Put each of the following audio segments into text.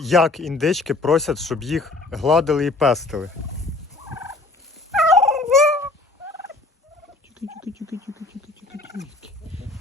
як індички просять, щоб їх гладили і пестили.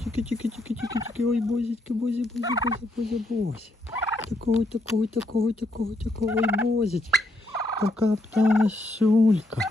Тільки-тільки-тільки-тільки-тільки-тільки. Ой, бозітьки, бозі, бозі, бозі, бозі, бозі. Такого, такого, такого, такого, такого, ой, бозітьки. Така птасюлька.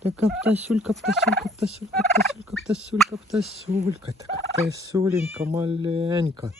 Така птасюлька, птасюлька, птасюлька, птасюлька, птасюлька, птасюлька. Така птасюленька маленька.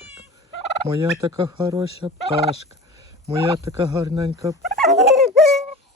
Моя така хороша пташка. Моя така гарненька.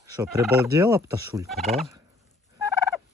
Що, прибалдела пташулька, да?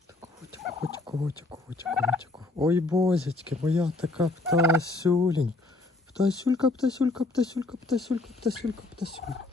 Такого, такого, такого, такого. Ой, бозечки, моя така птасюленька. Птасюлька, птасюлька, птасюлька, птасюлька, птасюлька, птасюлька.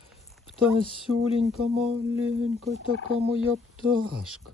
Птасюленька маленька, така моя пташка.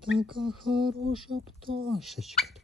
Така хороша пташечка.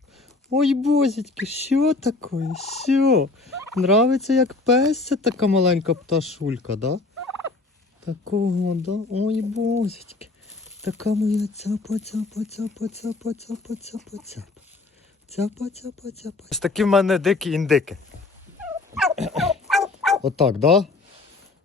Ой, бозечки, що таке? Що? Нравиться, як песця така маленька пташулька, да? Такого, да? Ой, бозечки. Така моя цяпа, цяпа, цяпа, цяпа, цяпа, цяпа, цяпа. Цяпа, цяпа, цяпа. Ось такі в мене дикі індики. Отак, да?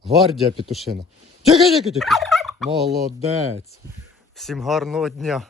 Гвардія петушина. Тільки, тільки, тільки. Молодець. Всім гарного дня.